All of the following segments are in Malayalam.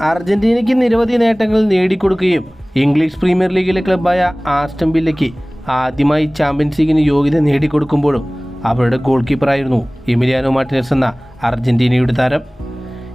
അർജന്റീനയ്ക്ക് നിരവധി നേട്ടങ്ങൾ നേടിക്കൊടുക്കുകയും ഇംഗ്ലീഷ് പ്രീമിയർ ലീഗിലെ ക്ലബ്ബായ ആസ്റ്റം വില്ലയ്ക്ക് ആദ്യമായി ചാമ്പ്യൻസ് ലീഗിന് യോഗ്യത നേടിക്കൊടുക്കുമ്പോഴും അവരുടെ ഗോൾ കീപ്പറായിരുന്നു എമിലിയാനോ മാർട്ടിനസ് എന്ന അർജന്റീനയുടെ താരം.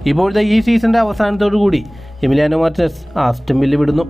ഇപ്പോഴത്തെ ഈ സീസണിന്റെ അവസാനത്തോടു കൂടി എമിലിയാനോ മാർട്ടിനസ് ആസ്റ്റം വിടുന്നു.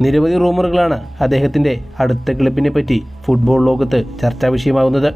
നിരവധി റൂമറുകളാണ് അദ്ദേഹത്തിന്റെ അടുത്ത ക്ലബിനെ പറ്റി ഫുട്ബോൾ ലോകത്ത് ചർച്ചാ വിഷയമാകുന്നത്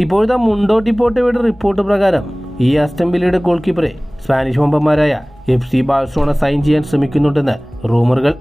ഇപ്പോഴത്തെ മുണ്ടോ ഡിപ്പോട്ടോയുടെ റിപ്പോർട്ട് പ്രകാരം ഈ അസ്റ്റംബിലിയുടെ ഗോൾ കീപ്പറെ സ്പാനിഷ് വമ്പന്മാരായ എഫ് സി ബാഴ്സോണ സൈൻ ചെയ്യാൻ ശ്രമിക്കുന്നുണ്ടെന്ന് റൂമറുകൾ.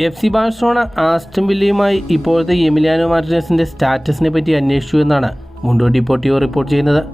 എഫ് സി ബാഴ്സോണ ആസ്റ്റം വില്ലയുമായി ഇപ്പോഴത്തെ എമിലിയാനോ മാർട്ടിനസിന്റെ സ്റ്റാറ്റസിനെ പറ്റി അന്വേഷിച്ചു എന്നാണ് മുണ്ടോ ഡിപ്പോട്ടിയോ റിപ്പോർട്ട് ചെയ്യുന്നത്.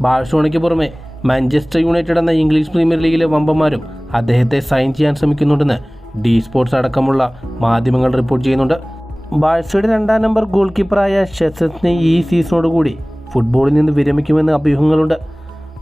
ബാഴ്സോണയ്ക്ക് പുറമെ മാഞ്ചസ്റ്റർ യുണൈറ്റഡ് എന്ന ഇംഗ്ലീഷ് പ്രീമിയർ ലീഗിലെ വമ്പന്മാരും അദ്ദേഹത്തെ സൈൻ ചെയ്യാൻ ശ്രമിക്കുന്നുണ്ടെന്ന് ഡി സ്പോർട്സ് അടക്കമുള്ള മാധ്യമങ്ങൾ റിപ്പോർട്ട് ചെയ്യുന്നുണ്ട്. ബാഴ്സയുടെ രണ്ടാം നമ്പർ ഗോൾ കീപ്പറായ ഷെസത്തിനെ ഈ സീസണോടുകൂടി ഫുട്ബോളിൽ നിന്ന് വിരമിക്കുമെന്ന് അഭ്യൂഹങ്ങളുണ്ട്.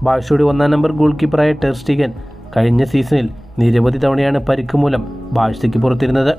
ബാഴ്സയുടെ ഒന്നാം നമ്പർ ഗോൾ കീപ്പറായ ടെർസ്റ്റിഗൻ കഴിഞ്ഞ സീസണിൽ നിരവധി തവണയാണ് പരിക്ക് മൂലം ബാഴ്സയ്ക്ക് പുറത്തിരുന്നത്.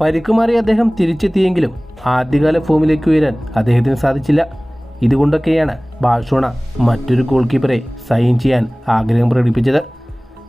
പരിക്ക് മാറി അദ്ദേഹം തിരിച്ചെത്തിയെങ്കിലും ആദ്യകാല ഫോമിലേക്ക് ഉയരാൻ അദ്ദേഹത്തിന് സാധിച്ചില്ല. ഇതുകൊണ്ടൊക്കെയാണ് ബാഴ്സോണ മറ്റൊരു ഗോൾ കീപ്പറെ സൈൻ ചെയ്യാൻ ആഗ്രഹം പ്രകടിപ്പിച്ചത്.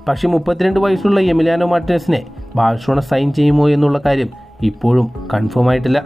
പക്ഷേ മുപ്പത്തിരണ്ട് വയസ്സുള്ള എമിലാനോ മാർട്ടിനസിനെ ബാഴ്സോണ സൈൻ ചെയ്യുമോ എന്നുള്ള കാര്യം ഇപ്പോഴും കൺഫേം ആയിട്ടില്ല.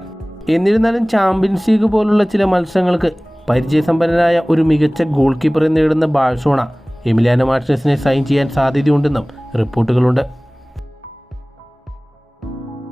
എന്നിരുന്നാലും ചാമ്പ്യൻസ് ലീഗ് പോലുള്ള ചില മത്സരങ്ങൾക്ക് പരിചയസമ്പന്നനായ ഒരു മികച്ച ഗോൾ കീപ്പറെ നേടുന്ന ബാഴ്സോണ എമിലാനോ മാർട്ടിനസിനെ സൈൻ ചെയ്യാൻ സാധ്യതയുണ്ടെന്നും റിപ്പോർട്ടുകളുണ്ട്.